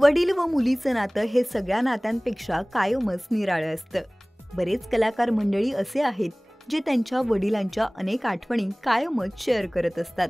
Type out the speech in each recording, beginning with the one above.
वडील व मुलीचं नातं हे सगळ्या नात्यांपेक्षा कायमच निराळं असतं. बरेच कलाकार मंडळी असे आहेत जे त्यांच्या वडिलांच्या अनेक आठवणी कायमच शेअर करत असतात.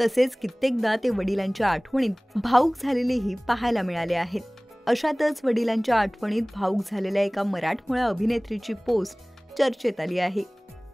तसेच कित्येकदा ते वडिलांच्या आठवणीत भाऊक झालेलेही पाहायला मिळाले आहेत. अशातच वडिलांच्या आठवणीत भाऊक झालेल्या एका मराठमोळ्या अभिनेत्रीची पोस्ट चर्चेत आली आहे.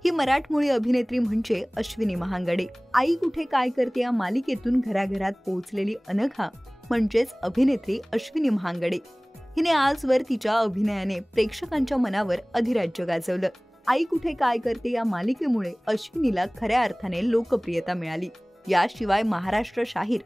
ही मराठमोळी अभिनेत्री म्हणजे अश्विनी महांगडे. आई कुठे काय करते या मालिकेतून घराघरात पोहोचलेली अनघा म्हणजेच अभिनेत्री अश्विनी महांगडे. हिने आजवर तिच्या अभिनयाने प्रेक्षकांच्या मनावर अधिराज्य गाजवलं. आई कुठे काय करते या मालिकेमुळे अश्विनीला खऱ्या अर्थाने लोकप्रियता मिळाली. याशिवाय महाराष्ट्र शाहीर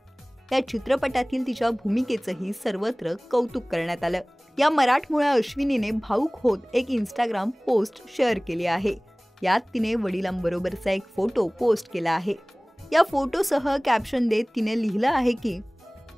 या चित्रपटातील तिच्या भूमिकेचंही सर्वत्र कौतुक करण्यात आलं. या मराठमोळ्या अश्विनीने भाऊक होत एक इंस्टाग्राम पोस्ट शेअर केली आहे. यात तिने वडिलांबरोबरचा एक फोटो पोस्ट केला आहे. या फोटोसह कॅप्शन देत तिने लिहिलं आहे की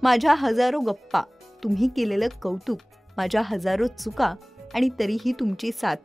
माझ्या हजारो गप्पा तुम्ही केलेलं कौतुक माझ्या हजारो चुका आणि तरीही तुमची साथ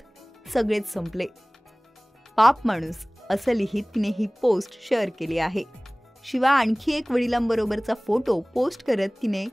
सगळेच संपले. पाप माणूस असं लिहित तिने ही पोस्ट शेअर केली आहे. शिवाय आणखी एक वडिलांबरोबरचा फोटो पोस्ट करत तिने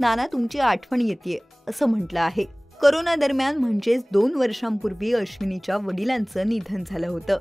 नाना तुमची आठवण येते असं म्हटलं आहे. करोना दरम्यान म्हणजेच दोन वर्षांपूर्वी अश्विनीच्या वडिलांचं निधन झालं होतं.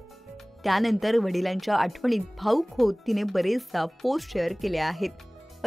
त्यानंतर वडिलांच्या आठवणीत भाऊक होत तिने बरेचदा पोस्ट शेअर केल्या आहेत.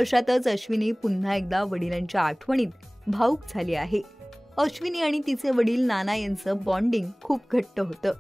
अशातच अश्विनी पुन्हा एकदा वडिलांच्या आठवणीत भाऊक झाली आहे. अश्विनी आणि तिचे वडील नाना यांचं बॉन्डिंग खूप घट्ट होतं.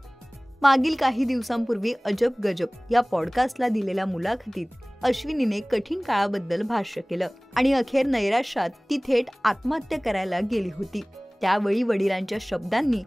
मागील काही दिवसांपूर्वी अजब गजब या पॉडकास्टला दिलेल्या मुलाखतीत अश्विनीने कठीण काळाबद्दल भाष्य केलं आणि अखेर नैराश्यात ती थेट आत्महत्या करायला गेली होती. त्यावेळी वडिलांच्या शब्दांनी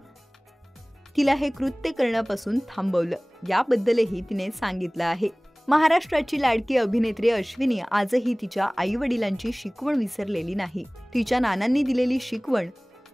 तिला हे कृत्य करण्यापासून थांबवलं. याबद्दलही तिने सांगितलं आहे. महाराष्ट्राची लाडकी अभिनेत्री अश्विनी आजही तिच्या आई वडिलांची शिकवण विसरलेली नाही. तिच्या नानांनी दिलेली शिकवण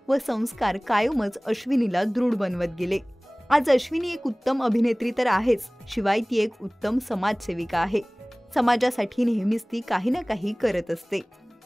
व संस्कार कायमच अश्विनीला दृढ बनवत गेले. आज अश्विनी एक उत्तम अभिनेत्री तर आहेच शिवाय ती एक उत्तम समाजसेविका आहे. समाजासाठी नेहमीच ती काही ना काही करत असते.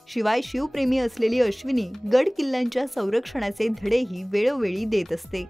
शिवाय शिवप्रेमी असलेली अश्विनी गड किल्ल्यांच्या संरक्षणाचे धडेही वेळोवेळी देत असते.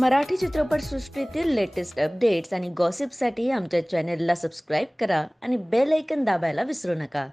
मराठी चित्रपटसृष्टीतील लेटेस्ट अपडेट्स आणि गॉसिपसाठी आमच्या चॅनेलला सबस्क्राईब करा आणि बेल ऐकन दाबायला विसरू नका.